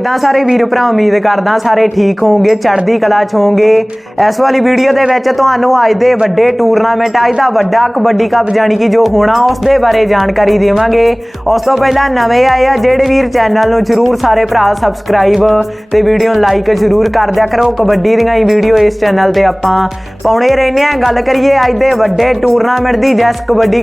ਕਿੱਦਾਂ ਸਾਰੇ ਵੀਰ ਭਰਾ, ਉਮੀਦ ਕਰਦਾ ਸਾਰੇ ਠੀਕ ਹੋਵੋਗੇ, ਚੜ੍ਹਦੀ ਕਲਾ ਚ ਹੋਵੋਗੇ। ਇਸ ਵਾਲੀ ਵੀਡੀਓ ਦੇ ਵਿੱਚ ਤੁਹਾਨੂੰ ਅੱਜ ਦੇ ਵੱਡੇ ਟੂਰਨਾਮੈਂਟ ਅੱਜ ਦਾ ਵੱਡਾ ਕਬੱਡੀ ਕੱਪ ਜਾਣੀ ਕਿ ਜੋ ਹੋਣਾ, ਉਸ ਦੇ ਬਾਰੇ ਜਾਣਕਾਰੀ ਦੇਵਾਂਗੇ। ਉਸ ਤੋਂ ਪਹਿਲਾਂ ਨਵੇਂ ਆਏ ਆ ਜਿਹੜੇ ਵੀਰ ਚੈਨਲ ਨੂੰ ਜਰੂਰ ਸਾਰੇ ਭਰਾ ਸਬਸਕ੍ਰਾਈਬ ਤੇ ਵੀਡੀਓ ਨੂੰ ਲਾਈਕ ਜਰੂਰ ਕਰ ਦਿਆ ਕਰੋ। ਕਬੱਡੀ ਦੀਆਂ ਹੀ ਵੀਡੀਓ ਇਸ ਚੈਨਲ ਤੇ ਆਪਾਂ ਪਾਉਣੇ ਰਹਿੰਦੇ ਆ। ਗੱਲ ਕਰੀਏ ਅੱਜ ਦੇ ਵੱਡੇ ਟੂਰਨਾਮੈਂਟ ਦੀ, ਜੈਸ ਕਬੱਡੀ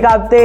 ਕੱਪ ਤੇ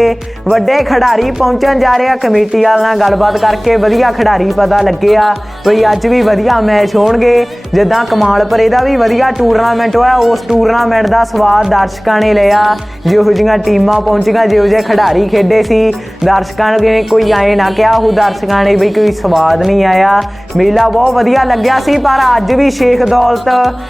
ਵੱਡੇ ਖਿਡਾਰੀ ਪਹੁੰਚਣ ਜਾ ਰਹੇ ਆ। ਕਮੇਟੀ ਵਾਲਿਆਂ ਨਾਲ ਗੱਲਬਾਤ ਕਰਕੇ ਵਧੀਆ ਖਿਡਾਰੀ ਪਤਾ ਲੱਗੇ ਆ। ਬਈ ਅੱਜ ਵੀ ਵਧੀਆ ਮੈਚ ਹੋਣਗੇ। ਜਿੱਦਾਂ ਕਮਾਲਪੁਰੇ ਦਾ ਵੀ ਵਧੀਆ ਟੂਰਨਾਮੈਂਟ ਹੋਇਆ। ਉਸ ਟੂਰਨਾਮੈਂਟ ਦਾ ਸਵਾਦ ਦਰਸ਼ਕਾਂ ਨੇ ਲਿਆ। ਜਿਹੋ ਜਿਹੀਆਂ ਟੀਮਾਂ ਪਹੁੰਚੀਆਂ, ਜਿਹੋ ਜਿਹੇ ਖਿਡਾਰੀ ਖੇਡੇ ਸੀ। ਦਰਸ਼ਕਾਂ ਨੇ ਕੋਈ ਆਏ ਨਾ ਕਿਹਾ, ਉਹ ਦਰਸ਼ਕਾਂ ਨੇ ਵੀ ਕੋਈ ਸਵਾਦ ਨਹੀਂ ਆਇਆ। ਮੇਲਾ ਬਹੁਤ ਵਧੀਆ ਲੱਗਿਆ ਸੀ, ਪਰ ਅੱਜ ਵੀ ਸ਼ੇਖ ਦੌਲਤ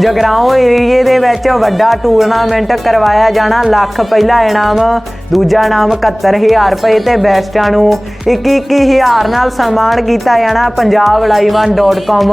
ਜਗਰਾਉਂ ਏਰੀਏ ਦੇ ਵਿੱਚ ਵੱਡਾ ਟੂਰਨਾਮੈਂਟ ਕਰਵਾਇਆ ਜਾਣਾ। ਲੱਖ ਪਹਿਲਾ ਇਨਾਮ, ਦੂਜਾ ਇਨਾਮ 71000 ਰੁਪਏ ਤੇ ਬੈਸਟਾਂ ਨੂੰ 21000 ਨਾਲ ਸਨਮਾਨ ਕੀਤਾ ਜਾਣਾ। punjablive1.com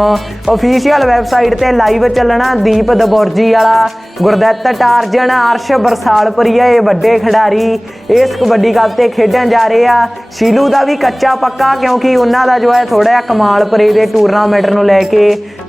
ਅਫੀਸ਼ੀਅਲ ਵੈਬਸਾਈਟ ਤੇ ਲਾਈਵ ਚੱਲਣਾ, ਦੀਪ ਦਬੋਰਜੀ ਵਾਲਾ, ਗੁਰਦੱਤ ਟਾਰਜਨ, ਅਰਸ਼ ਬਰਸਾਲਪੁਰੀਆ ਇਹ ਵੱਡੇ ਖਿਡਾਰੀ, ਇਸ ਕਬੱਡੀ ਕੱਪ ਤੇ ਖੇਡਣ ਜਾ ਰਹੇ ਆ। ਸ਼ੀਲੂ ਦਾ ਵੀ ਕੱਚਾ ਪੱਕਾ, ਕਿਉਂਕਿ ਉਹਨਾਂ ਦਾ ਜੋ ਹੈ ਥੋੜਾ ਜਿਹਾ ਕਮਾਲਪੁਰੇ ਦੇ ਟੂਰਨਾਮੈਂਟ ਨੂੰ ਲੈ ਕੇ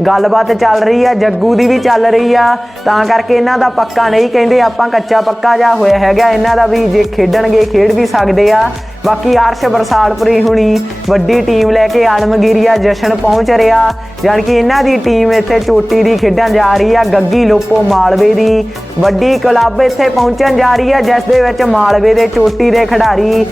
ਗੱਲਬਾਤ ਚੱਲ ਰਹੀ ਆ, ਜੱਗੂ ਦੀ ਵੀ ਚੱਲ ਰਹੀ ਆ। ਤਾਂ ਕਰਕੇ ਇਹਨਾਂ ਦਾ ਪੱਕਾ ਨਹੀਂ ਕਹਿੰਦੇ, ਆਪਾਂ ਕੱਚਾ ਪੱਕਾ ਜਾ ਹੋਇਆ ਹੈਗਾ। ਇਹਨਾਂ ਦਾ ਵੀ ਜੇ ਖੇਡਣਗੇ, ਖੇਡ ਵੀ ਸਕਦੇ ਆ। ਬਾਕੀ ਅਰਸ਼ ਬਰਸਾਲਪੁਰੀ ਹੁਣੀ ਵੱਡੀ ਟੀਮ ਲੈ ਕੇ ਆਲਮਗੀਰੀਆ ਜਸ਼ਨ ਪਹੁੰਚ ਰਿਹਾ। ਜਾਣੀ ਕਿ ਇਹਨਾਂ ਦੀ ਟੀਮ ਇੱਥੇ ਚੋਟੀ ਦੀ ਖੇਡਣ ਜਾ ਰਹੀ ਆ, ਗੱਗੀ ਲੋਪੋ ਮਾਲਵੇ ਦੀ। ਵੱਡੀ ਕਲੱਬ ਇੱਥੇ ਪਹੁੰਚਣ ਜਾ ਰਹੀ ਆ, ਜਿਸ ਦੇ ਵਿੱਚ ਮਾਲਵੇ ਦੇ ਚੋਟੀ ਦੇ ਖਿਡਾਰੀ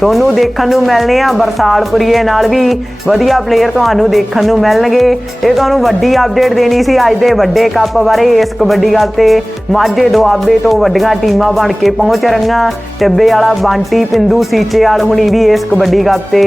ਤੁਹਾਨੂੰ ਦੇਖਣ ਨੂੰ ਮਿਲਣੇ ਆ ਬਰਸਾਲਪੁਰੀਏ ਨਾਲ ਵੀ ਵਧੀਆ ਪਲੇਅਰ ਤੁਹਾਨੂੰ ਦੇਖਣ ਨੂੰ ਮਿਲਣਗੇ। ਇਹ ਤੁਹਾਨੂੰ ਵੱਡੀ ਅਪਡੇਟ ਦੇਣੀ ਸੀ ਅੱਜ ਦੇ ਵੱਡੇ ਕੱਪ ਬਾਰੇ। ਇਸ ਕਬੱਡੀ ਕੱਪ ਤੇ ਮਾਝੇ ਦੁਆਬੇ ਤੋਂ ਵੱਡੀਆਂ ਟੀਮਾਂ ਬਣ ਕੇ ਪਹੁੰਚ ਰਹੀਆਂ। ਟਿੱਬੇ ਵਾਲਾ ਬੰਟੀ, ਪਿੰਦੂ ਸੀਚੇਵਾਲ ਹੁਣੀ ਵੀ ਇਸ ਕਬੱਡੀ ਕੱਪ ਤੇ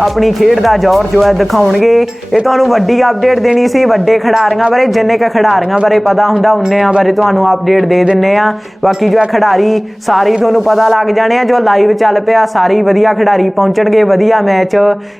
ਆਪਣੀ ਖੇਡ ਦਾ ਜ਼ੋਰ ਜੋ ਹੈ ਦਿਖਾਉਣਗੇ। ਇਹ ਤੁਹਾਨੂੰ ਵੱਡੀ ਅਪਡੇਟ ਦੇਣੀ ਸੀ ਵੱਡੇ ਖਿਡਾਰੀਆਂ ਬਾਰੇ। ਜਿੰਨੇ ਕ ਖਿਡਾਰੀਆਂ ਬਾਰੇ ਪਤਾ ਹੁੰਦਾ ਉਨਿਆਂ ਬਾਰੇ ਤੁਹਾਨੂੰ ਅਪਡੇਟ ਦੇ ਦਿੰਨੇ ਆ ਬਾਕੀ ਜੋ ਹੈ ਖਿਡਾਰੀ, ਸਾਰੇ ਤੁਹਾਨੂੰ ਪਤਾ ਲੱਗ ਜਾਣੇ ਆ। ਜੋ ਲਾਈਵ ਚੱਲ ਪਿਆ, ਸਾਰੇ ਵਧੀਆ ਖਿਡਾਰੀ ਪਹੁੰਚ ਪਹੁੰਚਣਗੇ ਵਧੀਆ ਮੈਚ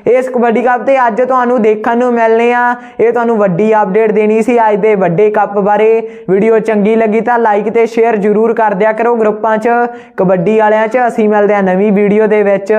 ਇਸ ਕਬੱਡੀ ਕੱਪ ਤੇ ਅੱਜ ਤੁਹਾਨੂੰ ਦੇਖਣ ਨੂੰ ਮਿਲਨੇ ਆ। ਇਹ ਤੁਹਾਨੂੰ ਵੱਡੀ ਅਪਡੇਟ ਦੇਣੀ ਸੀ ਅੱਜ ਦੇ ਵੱਡੇ ਕੱਪ ਬਾਰੇ। ਵੀਡੀਓ ਚੰਗੀ ਲੱਗੀ ਤਾਂ ਲਾਈਕ ਤੇ ਸ਼ੇਅਰ ਜ਼ਰੂਰ ਕਰ ਦਿਆ ਕਰੋ ਗਰੁੱਪਾਂ 'ਚ। ਕਬੱਡੀ ਵਾਲਿਆਂ 'ਚ ਅਸੀਂ ਮਿਲਦੇ ਆ ਨਵੀਂ ਵੀਡੀਓ ਦੇ ਵਿੱਚ।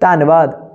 ਧੰਨਵਾਦ।